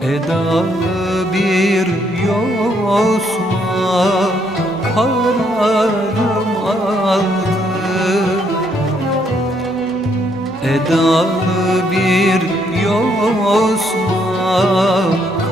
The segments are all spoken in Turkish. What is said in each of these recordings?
Edalı bir yosma kararım aldı. Edalı bir yosma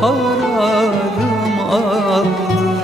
kararım aldı.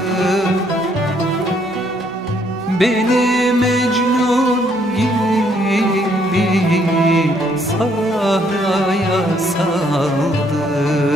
Beni Mecnun gibi sahraya saldı.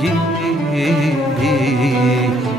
Gibi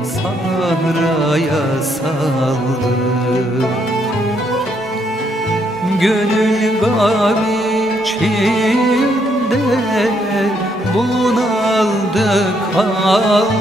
sahraya saldı. Gönül gam içinde bunaldı kaldı.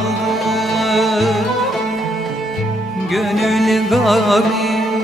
Gönül gam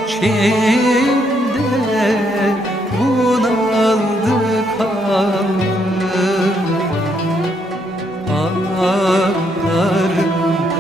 içinde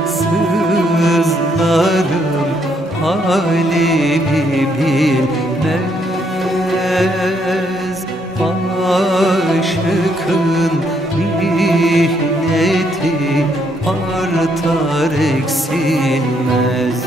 Sızlarım halimi bilmez. Aşıkın mihneti artar eksilmez.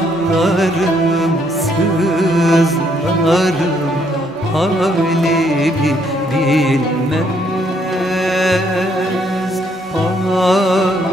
Ağlarım, sızlarım bilmez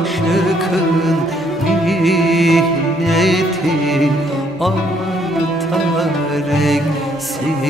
Aşıkın mihneti artar eksilmez